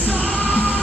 Stop!